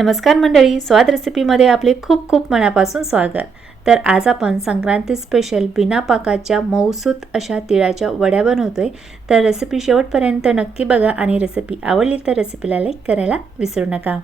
नमस्कार मंडळी स्वाद रेसिपीमध्ये आपले खूप खूप मनापासून स्वागत. तर आज आपण संक्रांती स्पेशल बिना पाकाच्या मऊसूत अशा तिळाच्या वड्या बनवतोय. तर रेसिपी शेवटपर्यंत नक्की बघा आणि रेसिपी आवडली तर रेसिपीला लाईक करायला विसरू नका.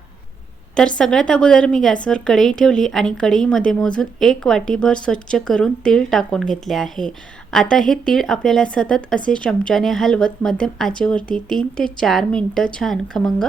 तर सगळ्यात अगोदर मी गॅसवर कढई ठेवली आणि कढईमध्ये मोजून एक वाटीभर स्वच्छ करून तीळ टाकून घेतले आहे. आता हे तीळ आपल्याला सतत असे चमच्याने हलवत मध्यम आचेवरती तीन ते चार मिनटं छान खमंग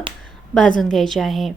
भाजून घ्यायचे आहे.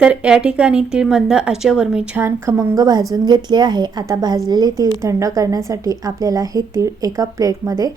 तर या ठिकाणी तीळ मंद आचेवर मी छान खमंग भाजून घेतले आहे. आता भाजलेले तीळ थंड करण्यासाठी आपल्याला हे तीळ एका प्लेटमध्ये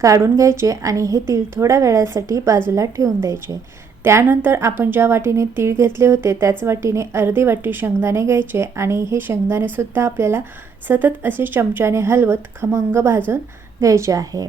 काढून घ्यायचे आणि हे तीळ थोड्या वेळासाठी बाजूला ठेवून द्यायचे. त्यानंतर आपण ज्या वाटीने तीळ घेतले होते त्याच वाटीने अर्धी वाटी शेंगदाणे घ्यायचे आणि हे शेंगदाणेसुद्धा आपल्याला सतत असे चमच्याने हलवत खमंग भाजून घ्यायचे आहे.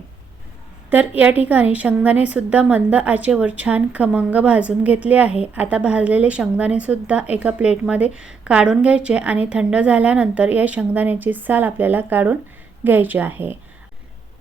तर या ठिकाणी शेंगदाणेसुद्धा मंद आचेवर छान खमंग भाजून घेतले आहे. आता भाजलेले शेंगदाणेसुद्धा एका प्लेटमध्ये काढून घ्यायचे आणि थंड झाल्यानंतर या शेंगदाण्याची साल आपल्याला काढून घ्यायची आहे.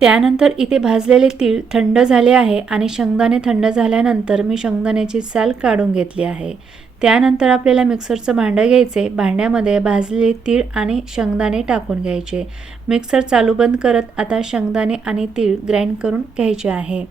त्यानंतर इथे भाजलेले तीळ थंड झाले आहे आणि शेंगदाणे थंड झाल्यानंतर मी शेंगदाण्याची साल काढून घेतली आहे. त्यानंतर आपल्याला मिक्सरचं भांडं घ्यायचे. भांड्यामध्ये भाजलेले तीळ आणि शेंगदाणे टाकून घ्यायचे. मिक्सर चालू बंद करत आता शेंगदाणे आणि तीळ ग्राइंड करून घ्यायचे आहे.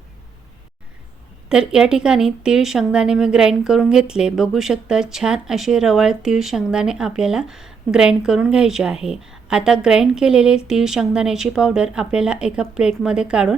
तर या ठिकाणी तीळ शेंगदाणे मी ग्राइंड करून घेतले. बघू शकता छान असे रवाळ तीळ शेंगदाणे आपल्याला ग्राइंड करून घ्यायचे आहे. आता ग्राइंड केलेले तीळ शेंगदाण्याची पावडर आपल्याला एका प्लेटमध्ये काढून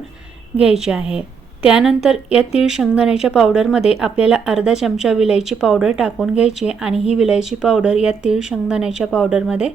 घ्यायची आहे. त्यानंतर या तीळ शेंगदाण्याच्या पावडरमध्ये आपल्याला अर्धा चमचा विलायची पावडर टाकून घ्यायची आणि ही विलायची पावडर या तीळ शेंगदाण्याच्या पावडरमध्ये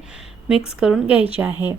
मिक्स करून घ्यायची आहे.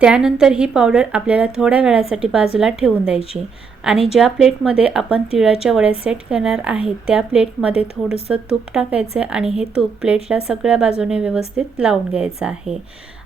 त्यानंतर ही पावडर आपल्याला थोड्या वेळासाठी बाजूला ठेवून द्यायची आणि ज्या प्लेटमध्ये आपण तिळाच्या वड्या सेट करणार आहे त्या प्लेटमध्ये थोडंसं तूप टाकायचं आणि हे तूप प्लेटला सगळ्या बाजूने व्यवस्थित लावून घ्यायचं आहे.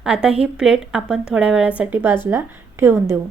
आता ही प्लेट आपण थोड्या वेळासाठी बाजूला ठेवून देऊ.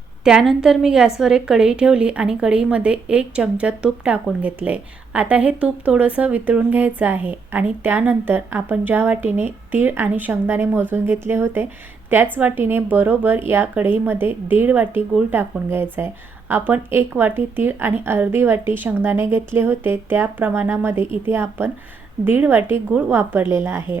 त्यानंतर मी गॅसवर एक कढई ठेवली आणि कढईमध्ये एक चमचा तूप टाकून घेतले. आता हे तूप थोडंसं वितळून घ्यायचं आहे आणि त्यानंतर आपण ज्या वाटीने तीळ आणि शेंगदाणे मोजून घेतले होते त्याच वाटीने बरोबर या कढईमध्ये दीड वाटी गूळ टाकून घ्यायचा आहे. आपण एक वाटी तीळ आणि अर्धी वाटी शेंगदाणे घेतले होते त्या प्रमाणामध्ये इथे आपण दीड वाटी गूळ वापरलेला आहे.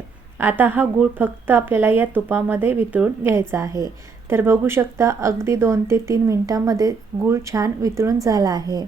आता हा गूळ फक्त आपल्याला या तुपामध्ये वितळून घ्यायचा आहे. तर बघू शकता अगदी दोन ते तीन मिनटामध्ये गूळ छान वितळून झाला आहे.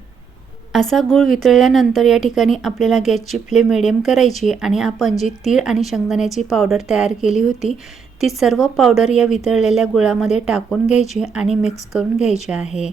असा गूळ वितळल्यानंतर या ठिकाणी आपल्याला गॅसची फ्लेम मिडियम करायची आणि आपण जी तीळ आणि शेंगदाण्याची पावडर तयार केली होती ती सर्व पावडर या वितळलेल्या गुळामध्ये टाकून घ्यायची आणि मिक्स करून घ्यायची आहे.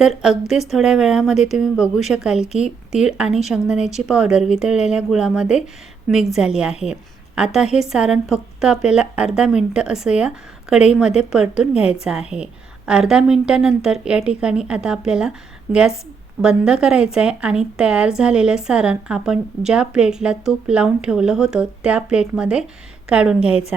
तर अगदीच थोड्या वेळामध्ये तुम्ही बघू शकाल की तीळ आणि शेंगदाण्याची पावडर वितळलेल्या गुळामध्ये मिक्स झाली आहे. आता हे सारण फक्त आपल्याला अर्धा मिनटं असं या कढईमध्ये परतून घ्यायचं आहे. अर्धा मिनटानंतर या ठिकाणी आता आपल्याला गॅस बंद करायचा आहे आणि तयार झालेलं सारण आपण ज्या प्लेटला तूप लावून ठेवलं होतं त्या प्लेटमध्ये काढून घ्यायचं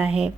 आहे.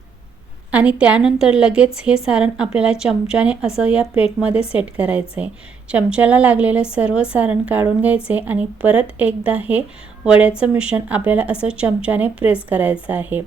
आणि त्यानंतर लगेच हे सारण आपल्याला चमच्याने असं या प्लेटमध्ये सेट करायचं आहे चमच्याला लागलेलं सर्व सारण काढून घ्यायचे आणि परत एकदा हे वड्याचं मिश्रण आपल्याला असं चमच्याने प्रेस करायचं आहे.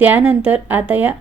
त्यानंतर आता या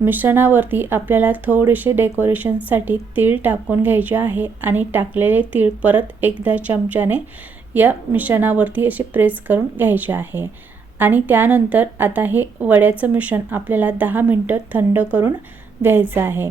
मिश्रणावरती आपल्याला थोडेसे डेकोरेशनसाठी तीळ टाकून घ्यायचे आहे आणि टाकलेले तीळ परत एकदा चमच्याने या मिश्रणावरती असे प्रेस करून घ्यायचे आहे. आणि त्यानंतर आता हे वड्याचं मिश्रण आपल्याला दहा मिनटं थंड करून घ्यायचं आहे.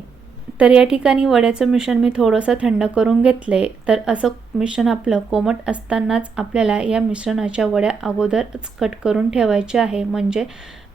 तर या ठिकाणी वड्याचं मिश्रण मी थोडंसं थंड करून घेतले. तर असं मिश्रण आपलं कोमट असतानाच आपल्याला या मिश्रणाच्या वड्या अगोदरच कट करून ठेवायचे आहे. म्हणजे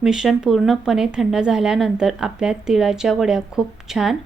मिश्रण पूर्णपणे थंड झाल्यानंतर आपल्या तिळाच्या वड्या खूप छान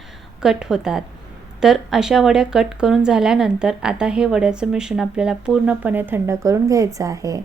कट होतात. तर अशा वड्या कट करून झाल्यानंतर आता हे वड्याचं मिश्रण आपल्याला पूर्णपणे थंड करून घ्यायचं आहे.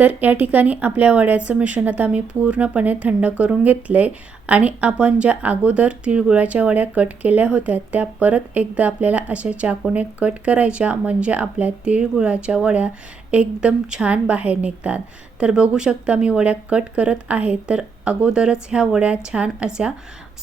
तर या ठिकाणी आपल्या वड्याचं मिश्रण आता मी पूर्णपणे थंड करून घेतलं आहे आणि आपण ज्या अगोदर तिळगुळाच्या वड्या कट केल्या होत्या त्या परत एकदा आपल्याला अशा चाकूने कट करायच्या म्हणजे आपल्या तिळगुळाच्या वड्या एकदम छान बाहेर निघतात. तर बघू शकता मी वड्या कट करत आहे तर अगोदरच ह्या वड्या छान अशा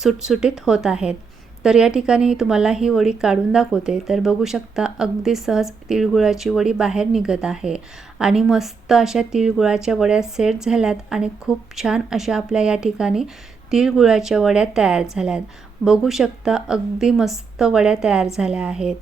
सुटसुटीत होत आहेत. तर या ठिकाणी तुम्हाला ही वडी काढून दाखवते. तर बघू शकता अगदी सहज तिळगुळाची वडी बाहेर निघत आहे. आणि मस्त अशा तिळगुळाच्या वड्या सेट झाल्यात आणि खूप छान अशा आपल्या या ठिकाणी तिळगुळाच्या वड्या तयार झाल्यात. बघू शकता अगदी मस्त वड्या तयार झाल्या आहेत.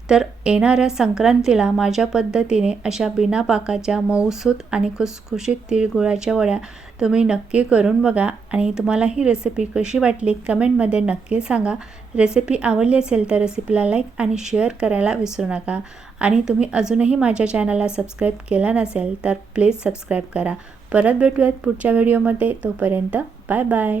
तर येणाऱ्या संक्रांतीला माझ्या पद्धतीने अशा बिना पाकाच्या मऊसूत आणि खुसखुशीत तिळगुळाच्या वड्या तुम्ही नक्की करून बघा आणि तुम्हाला ही रेसिपी कशी वाटली कमेंटमध्ये नक्की सांगा. रेसिपी आवडली असेल तर रेसिपीला लाईक आणि शेअर करायला विसरू नका. आणि तुम्ही अजूनही माझ्या चॅनलला सबस्क्राईब केला नसेल तर प्लीज सबस्क्राईब करा. परत भेटूयात पुढच्या व्हिडिओमध्ये तोपर्यंत बाय बाय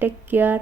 टेक केअर